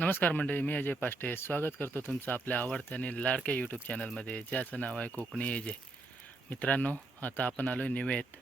नमस्कार मंडळी मी अजय पाष्टे. स्वागत करतो तुमचं आपल्या आवडत्याने लाडक्या यूट्यूब चॅनलमध्ये ज्याचं नाव आहे कोकणी अजय. मित्रांनो आता आपण आलो आहे निवेत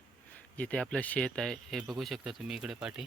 जिथे आपलं शेत आहे. हे बघू शकता तुम्ही इकडे पाठी.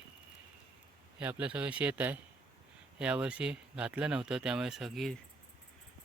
हे आपलं सगळं शेत आहे. यावर्षी घातलं नव्हतं त्यामुळे सगळी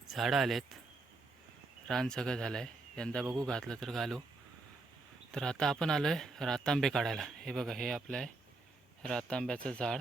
झाडं आलेत. रान सगळं झालं आहे यंदा बघू घातलं तर घालू. तर आता आपण आलो आहे रातांबे काढायला. हे बघा हे आपलं आहे रातांब्याचं झाड.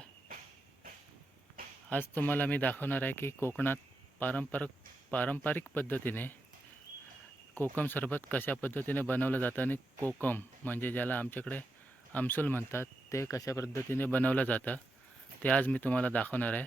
आज तुम्हाला मी दाखवणार आहे की कोकणात पारंपरिक पारंपरिक पद्धतीने कोकम सरबत कशा पद्धतीने बनवलं जातं आणि कोकम म्हणजे ज्याला आमच्याकडे आमसूल म्हणतात ते कशा पद्धतीने बनवलं जातं ते आज मी तुम्हाला दाखवणार आहे.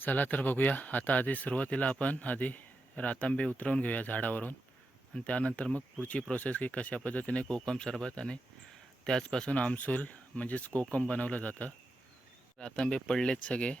चला तर बघूया. आता आधी सुरुवातीला आपण आधी रातांबे उतरवून घेऊया झाडावरून आणि त्यानंतर मग पुढची प्रोसेस की कशा पद्धतीने कोकम सरबत आणि त्याचपासून आमसूल म्हणजेच कोकम बनवलं जातं. रातांबे पडलेत सगळे.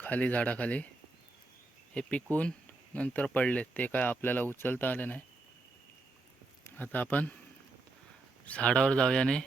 खाली झाडाखाली. हे पिकून नंतर पडलेत. ते काय आपल्याला उचलता आले नाही. आता आपण झाडावर जाऊयाने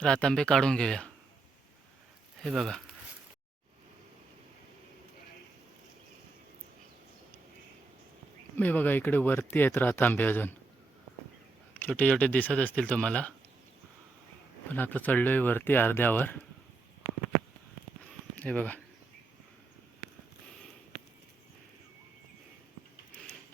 रातांबे काढून घेऊया. हे बघा. मी बघा इकडे वरती आहेत रातांबे अजून. छोटे छोटे दिसत असतील तुम्हाला. पण आता चढलो आहे वरती अर्ध्यावर. हे बघा.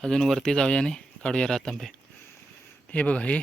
अजून वरती जाऊया आणि काढूया रातांबे. हे बघा हे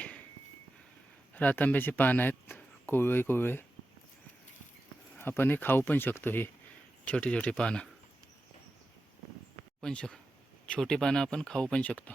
रातांब्याची पानं आहेत कोवळे कोवळे. आपण हे खाऊ पण शकतो ही छोटी छोटी पानं. पण शक छोटी पानं आपण खाऊ पण शकतो.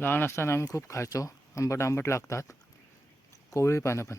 लहान असताना आम्ही खूप खायचो. आंबट आंबट लागतात. कोवळी पानं पण.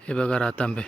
हे बघा रातांबे.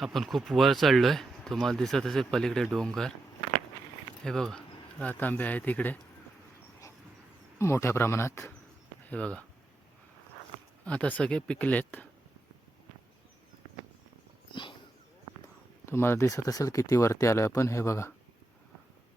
आपण खूप वर चढलो आहे तुम्हाला दिसत असेल पलीकडे डोंगर. हे बघा रातांबे आहे तिकडे मोठ्या प्रमाणात. हे बघा. आता सगळे पिकलेत. तुम्हाला दिसत असेल किती वरती आलो आहे आपण. हे बघा.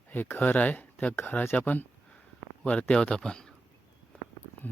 हे घर आहे. त्या घराच्या पण वरती आहोत आपण.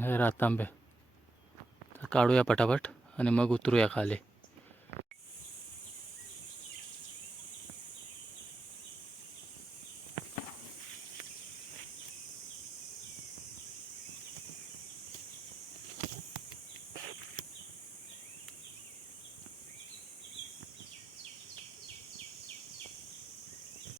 हे रातांबे तर काढूया पटापट आणि मग उतरूया खाली.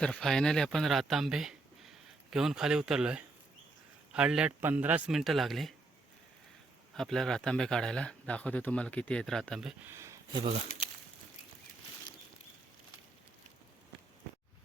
तर फायनली आपण रातांबे घेऊन खाली उतरलो आहे हार्डल्याट पंधराच मिनटं लागली. आपल्याला रातांबे काढायला. दाखवते तुम्हाला किती आहेत रातांबे. हे बघा.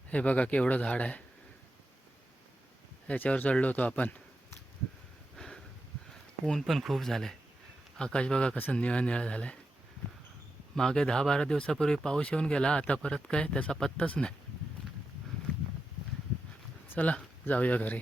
हे बघा केवढं झाड आहे. याच्यावर चढलो होतो आपण. ऊन पण खूप झालं आहे आकाश बघा कसं निळं निळं झालं आहे मागे दहा बारा दिवसापूर्वी पाऊस येऊन गेला. आता परत काय त्याचा पत्ताच नाही. चला. जाऊया घरी.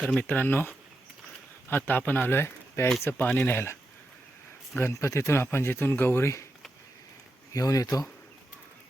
तर मित्रांनो आता आपण आलो आहे प्यायचं पाणी न्यायला. गणपतीतून आपण जिथून गौरी घेऊन येतो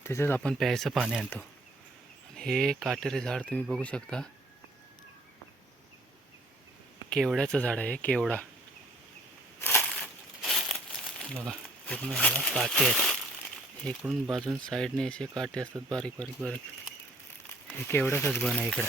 तिथेच आपण प्यायचं पाणी आणतो. हे काटेरी झाड तुम्ही बघू शकता. केवड्याचं झाड आहे केवडा. बघा पूर्ण ह्याला काटे. आहेत इकडून बाजून साईडने असे काटे असतात बारीक बारीक बारीक. हे केवढ्याचंच बन आहे इकडे.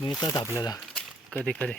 मिळतात आपल्याला कधी कधी.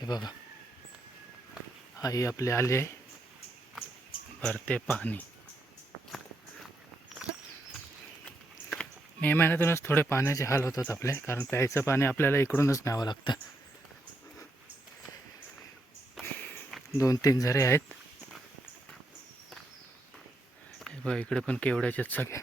हे बघा. आई आपले आले भरते पाणी. मे महिन्यातूनच थोडे पाण्याचे हाल होतात आपले कारण प्यायचं पाणी आपल्याला इकडूनच न्यावं लागतं. दोन तीन झरे आहेत. हे बघा इकडे पण केवड्याचेच सगळे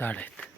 झाड आहेत.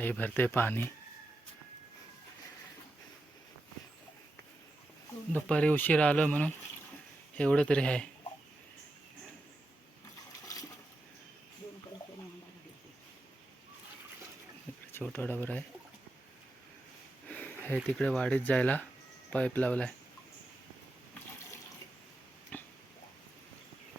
आई भरते पाणी दुपारी उशीर आलो म्हणून एवढं तरी आहे. छोटा डबर आहे. हे तिकडे वाडीत जायला पाईप लावलाय.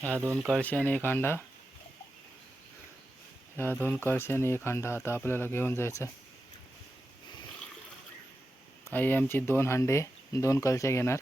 ह्या दोन कळशी आणि एक अंडा ह्या दोन कळशी आणि एक हांडा. आता आपल्याला घेऊन जायचं आई आमची दोन हांडे दोन कळशा घेणार.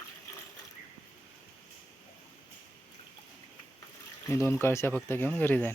मी दोन कळशा फक्त घेऊन घरी जाईन.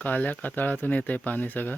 काल्या कातळातून येत आहे पाणी सगळं.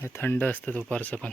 हे थंड असतं दुपारचं पण.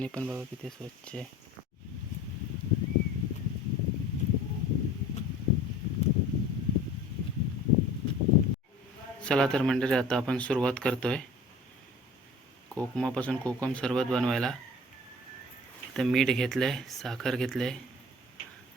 पाणी पण बघा किती स्वच्छ आहे. चला तर मंडळी आता आपण सुरुवात करतोय. कोकमापासून कोकम सरबत बनवायला. इथं मीठ घेतलं आहे साखर घेतलं आहे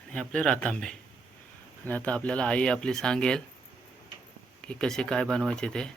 आणि आपले रातांबे. आणि आता आपल्याला आई आपली सांगेल की कसे काय बनवायचे ते.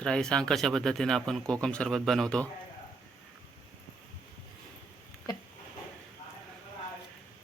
तर आई सांग कशा पद्धतीने आपण कोकम सरबत बनवतो.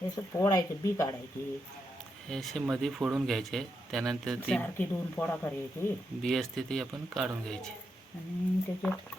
हे असं फोडायचं बी काढायची. हे असे मध्ये फोडून घ्यायचे त्यानंतर ती सारखी दोन फोडा करायची. बी असते ती आपण काढून घ्यायची. आणि त्याच्यात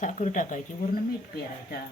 साखर टाकायची वरून मीठ पेरायचा.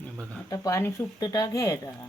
बघा. आता पाणी सुकतं टा घ्यायचा.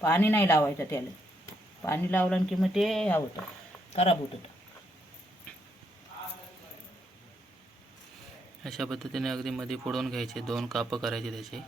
पाणी नाही लावायचं त्याला. पाणी लावलं की मग ते ह्या होतं खराब होतं. अशा पद्धतीने अगदी मध्ये फोडून घ्यायचे दोन कापं करायचे त्याचे.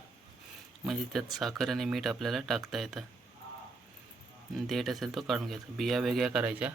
म्हणजे त्यात साखर आणि मीठ आपल्याला टाकता येतं. देठ असेल तो काढून घ्यायचा. बिया वेगळ्या करायच्या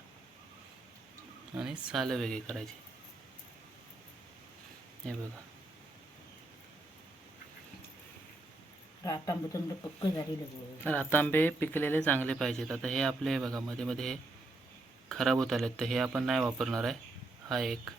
आणि सालं वेगळी करायची. हे बघा. रातांब पिकलेले चांगले पाहिजेत. आता हे आपले बघा मध्ये मध्ये हे खराब होत आलेत. तर हे आपण नाही वापरणार आहे. हा एक.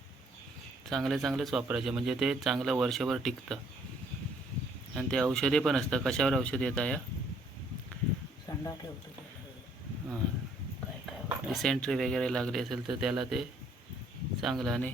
चांगले चांगलेच वापरायचे. म्हणजे ते चांगलं वर्षभर टिकतं. आणि ते औषधी पण असतं. कशावर औषध येतं त्याला. हां. डिसेंट्री वगैरे लागली असेल तर त्याला ते चांगलं आणि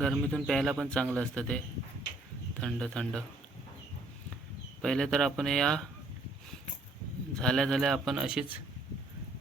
गरमीतून प्यायला पण चांगलं असतं ते. थंड थंड. पहिले तर आपण या झाल्या झाल्या आपण अशीच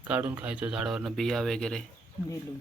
काढून खायचो झाडावरनं बिया वगैरे. गिलून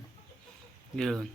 गिळून.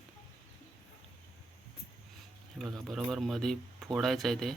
हे बघा बरोबर मध्ये फोडायचं आहे ते.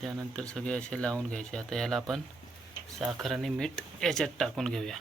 त्यानंतर सगळे असे लावून घ्यायचे. आता याला आपण साखर आणि मीठ याच्यात टाकून घेऊया.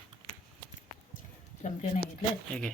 चमचे नाही घेतलं? हे घे.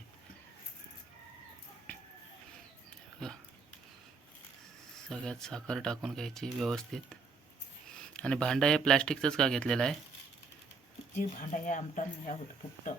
बघा. सगळ्यात साखर टाकून घ्यायची व्यवस्थित. आणि भांडा हे प्लॅस्टिकचंच का घेतलेलं आहे? ते भांडा होतं फुकतं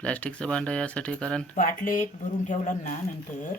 प्लॅस्टिकचं भांडं यासाठी कारण बाटले एक भरून ठेवला ना नंतर.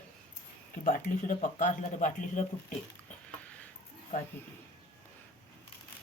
की बाटली सुद्धा पक्का असला तर बाटली सुद्धा फुटते. काचेची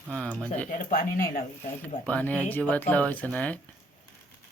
हां म्हणजे त्याला पाणी नाही लावायचं अजिबात पाणी ते अजिबात पक्का लावायचं नाही.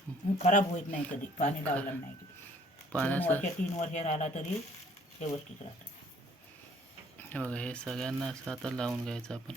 होतं. खराब होत नाही कधी पाणी लावलं नाही पाण्याचं वर्ष तीन वर्ष राहिला तरी व्यवस्थित राहतं. हे बघा हे सगळ्यांना असं आता लावून घ्यायचं आपण.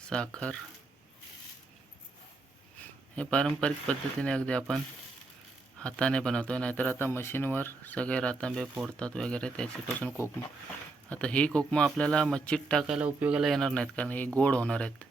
साखर. हे पारंपरिक पद्धतीने अगदी आपण हाताने बनवतो नाहीतर आता मशीनवर सगळे रातांबे फोडतात वगैरे त्याच्यापासून कोकमा. आता ही कोकमा आपल्याला मच्छीत टाकायला उपयोगाला येणार नाहीत कारण हे गोड होणार आहेत.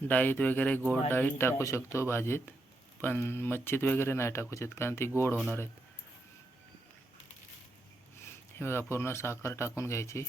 डाळीत वगैरे गोड डाळीत टाकू. शकतो भाजीत पण मच्छीत वगैरे नाही टाकू शकत कारण ती गोड होणार आहेत. हे बघा पूर्ण साखर टाकून घ्यायची.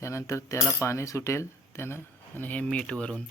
त्यानंतर त्याला पाणी सुटेल त्यानं आणि हे मीठ वरून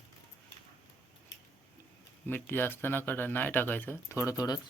मीठ जास्त नका नाही टाकायचं थोडं थोडंच.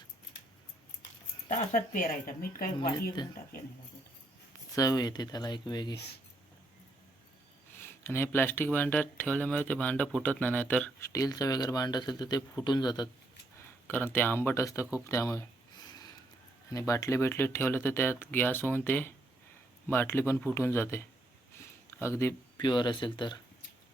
तासात पेरायचा मीठ काय म्हणजे. चव येते त्याला एक वेगळी. आणि हे प्लॅस्टिक भांड्यात ठेवल्यामुळे ते भांडं फुटत नाही नाहीतर स्टीलचं वगैरे भांडं असेल तर ते फुटून जातात. कारण ते आंबट असतं खूप त्यामुळे. आणि बाटली बिटलीत ठेवलं तर त्यात गॅस होऊन ते बाटली पण फुटून जाते. अगदी प्युअर असेल तर.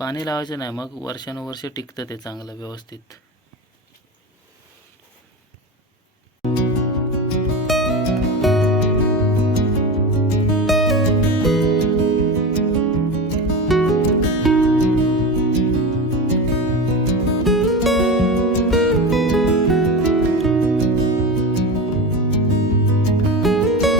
पाणी लावायचं नाही मग वर्षानुवर्ष टिकतं ते चांगलं व्यवस्थित.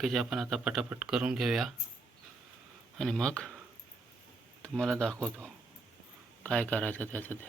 बाकीचे आपण आता पटापट करून घेऊया. आणि मग तुम्हाला दाखवतो काय करायचं त्याचं ते.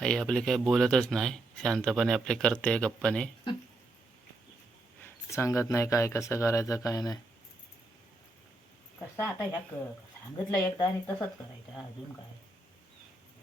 आई आपली काही बोलतच नाही शांतपणे आपले करते गप्पाने. सांगत नाही काय कसं करायचं काय नाही. कसं आता ह्या क सांगितलं एकदा आणि तसंच करायचं अजून काय.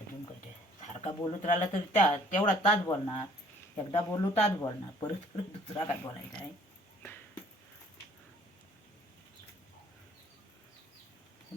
अजून काय ते. सारखा बोलत राहिला तरी त्या तेवढा ताच बोलणार. एकदा बोललो ताच बोलणार. परत परत दुसरा काय बोलायचा आहे?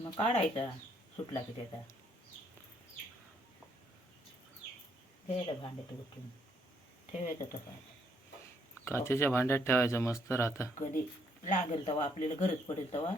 मग काढायचा सुटला की त्याचा. ठेवायचं भांड्यात उठून. ठेवायचं तसा काचेच्या भांड्यात ठेवायचं मस्त राहतं. कधी लागेल तेव्हा आपल्याला गरज पडेल तेव्हा.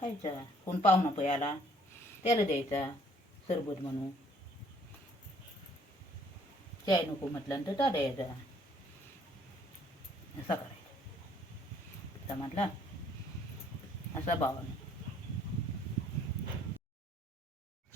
खायचा. कोण पाहुणा पयाला त्याला द्यायचा. सरबत म्हणून. चाय नको म्हटलं तर त्या द्यायचा. असा करायचा. असा म्हटला असा भावानं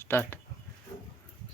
स्टार्ट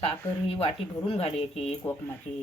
साखर ही वाटी भरून घालायची कोकमाची.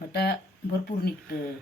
आता भरपूर निघतं.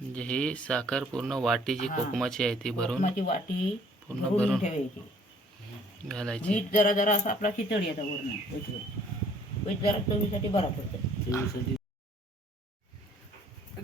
म्हणजे ही साखर पूर्ण वाटी जी. कोकमाची आहे ती भरून कोकमाची वाटी पूर्ण भरून भरून ठेवायची. घालायची. मीठ जरा जरा असं आपला खिचडी आता वरण वेचवर वेच जरा चवीसाठी बरा पडतं.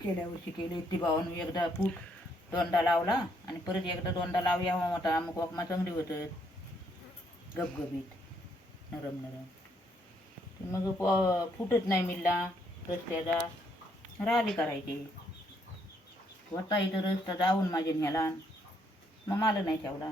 गेल्या वर्षी केले ती भावानं एकदा फूट दोनदा लावला आणि परत एकदा दोनदा लावया होता मग कोकमा चांगली होत. गबगबीत नरम नरम. मग प- फुटत नाही मिळला रस्त्याचा राहिली करायची. होता इथं रस्ता जाऊन माझ्या न्याला. मग मला नाही ठेवला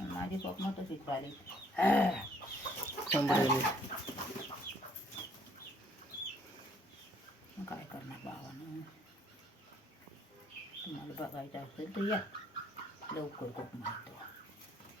माझी कोकमा तशीच झाली. मग काय करणार बाबानं तुम्हाला बघायचं असेल तर या. लवकर कोकमा येतो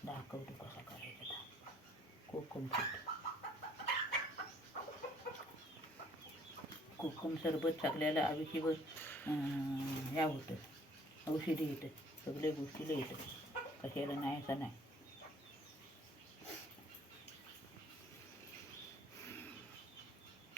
दाखवतो कसा करायचा. कोकम कोकम सरबत सगळ्याला आयुष्यभर ह्या होतं. औषधी येतं. सगळ्या गोष्टीला येतं. कशाला नाही असं नाही.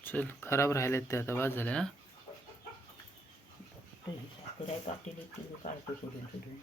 चल खराब राहिलेत ते आता. बाद झाले ना? ती काढतो सोडून सोडून.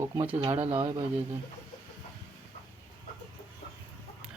कोकमाची झाडं लावायला पाहिजे अजून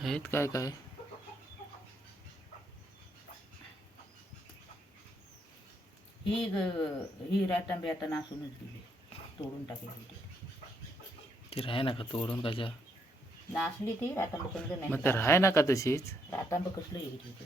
आहेत काय काय? ही ग- ही रातांबी आता नासूनच दिली तोडून टाकली होती. ती राहे ना का तोडून कशा? नासली ती रातांब समजा मग नाही तर राहे ना का तशीच? रातांब कसलं येईल तिथे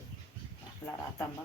असला रातांबा.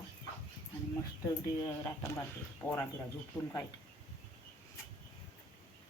आणि मस्त अगदी रातांबा ते पोरा बिरा झोपटून काय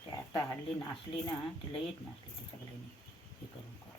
आता हल्ली नाचली ना तिला येत नाचली ती सगळ्यांनी. हे करून कर.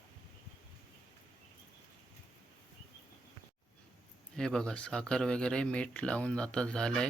हे बघा साखर वगैरे मीठ लावून आता झालं आहे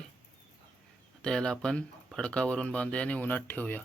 आता याला आपण फडकावरून बांधूया आणि उन्हात ठेवूया.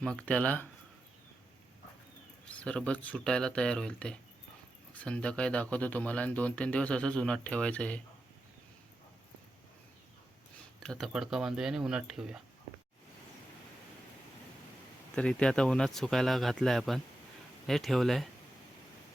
मग त्याला सरबत सुटायला तयार होईल ते. संध्याकाळी दाखवतो तुम्हाला आणि दोन तीन दिवस असंच उन्हात ठेवायचं आहे तर आता फडका बांधूया आणि उन्हात ठेवूया. तर इथे आता उन्हात सुकायला घातलं आहे आपण. हे ठेवलं आहे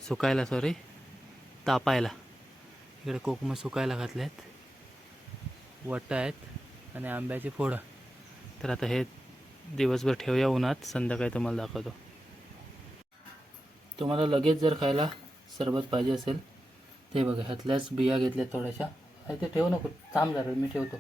सुकायला सॉरी तापायला. इकडे कोकमं सुकायला घातले आहेत वटं आहेत आणि आंब्याची फोडं. तर आता हे दिवसभर ठेवूया उन्हात. संध्याकाळी तुम्हाला दाखवतो. तुम्हाला लगेच जर खायला सरबत पाहिजे असेल ते बघा ह्यातल्याच बिया घेतल्या थोड्याशा. आहे ते ठेवू नको. थांब जरा मी ठेवतो.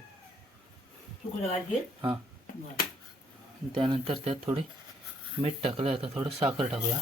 हां. आणि त्यानंतर त्यात थोडी मीठ टाकलं आता थोडं साखर टाकूया.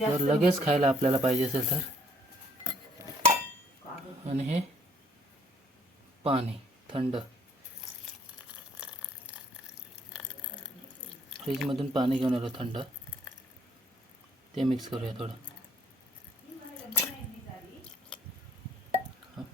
जर लगेच खायला आपल्याला पाहिजे असेल तर. आणि हे पाणी थंड. फ्रीजमधून पाणी घेऊन आलो थंड. ते मिक्स करूया थोडं.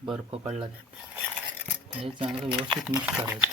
बर्फ पडला त्यात हे चांगलं व्यवस्थित मिक्स करायचं.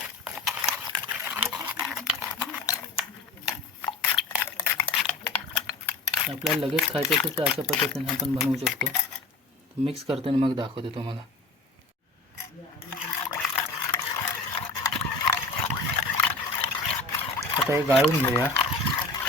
आपल्याला लगेच खायचं असेल तर अशा पद्धतीने आपण बनवू शकतो. मिक्स करतो आणि मग दाखवतो तुम्हाला. आता हे गाळून घेऊया.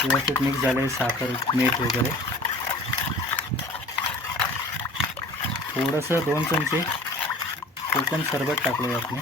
व्यवस्थित मिक्स झाले साखर मीठ वगैरे. थोडंसं दोन चमचे कोकम सरबत टाकलं आपण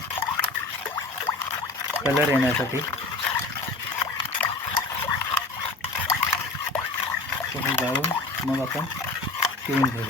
कलर येण्यासाठी. गाळून मग आपण पिऊन घेऊया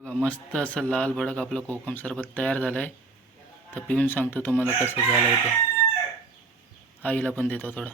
बघा, मस्त असं लाल भडक आपलं कोकम सरबत तयार झालं आहे तर पिऊन सांगतो तुम्हाला कसं झालं आहे ते. आईला पण देतो थोडं.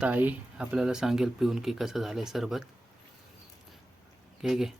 तर आई आपल्याला सांगेल पिऊन की कसं झालं आहे सरबत. घे घे.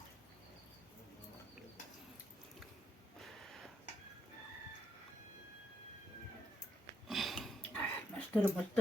मस्त मस्त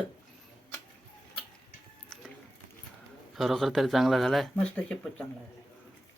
खरोखर तरी चांगला झाला आहे मस्त शेपट चांगला झाला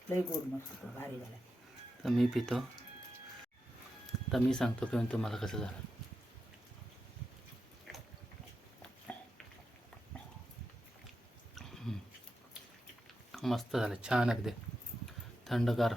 लय गोड मस्त भारी झाला तर मी पितो. तर मी सांगतो पिऊन तुम्हाला कसं झालं. मस्त झालं छान अगदी. थंडगार.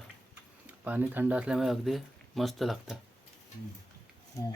पाणी थंड असल्यामुळे अगदी मस्त लागतं. हम्म.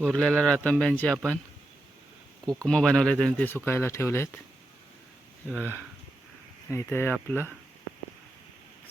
उरलेल्या रातंब्यांचे आपण कोकमं बनवले आणि ते सुकायला ठेवले आहेत बघा आणि इथे आपलं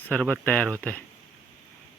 सरबत तयार होतं आहे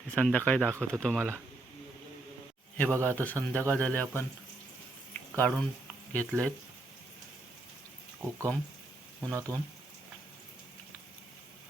ते संध्याकाळी दाखवतो तुम्हाला. हे बघा आता संध्याकाळ झाले आपण काढून घेतलेत कोकम उन्हातून.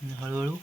आणि हळूहळू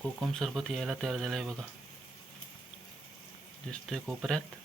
कोकम सरबत यायला तयार झालं आहे बघा. दिसतोय कोपऱ्यात.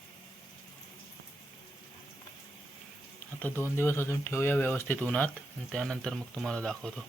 आता दोन दिवस अजून ठेवूया व्यवस्थित उन्हात आणि त्यानंतर मग तुम्हाला दाखवतो.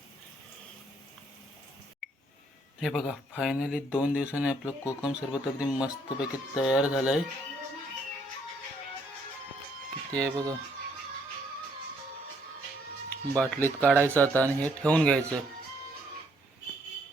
हे बघा फायनली दोन दिवसांनी आपलं कोकम सरबत अगदी मस्तपैकी तयार झालं आहे किती आहे बघा. बाटलीत काढायचं आता आणि हे ठेवून घ्यायचं.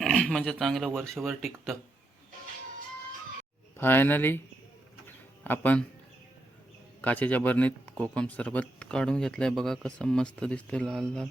म्हणजे चांगलं वर्षभर टिकतं. फायनली आपण काचेच्या बरणीत कोकम सरबत काढून घेतलं आहे बघा कसं मस्त दिसतं लाल लाल.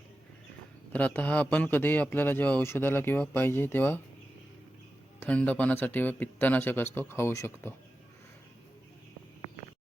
तर आता हा आपण कधी आपल्याला जेव्हा औषधाला किंवा पाहिजे तेव्हा थंडपणासाठी व पित्तनाशक असतो खाऊ शकतो.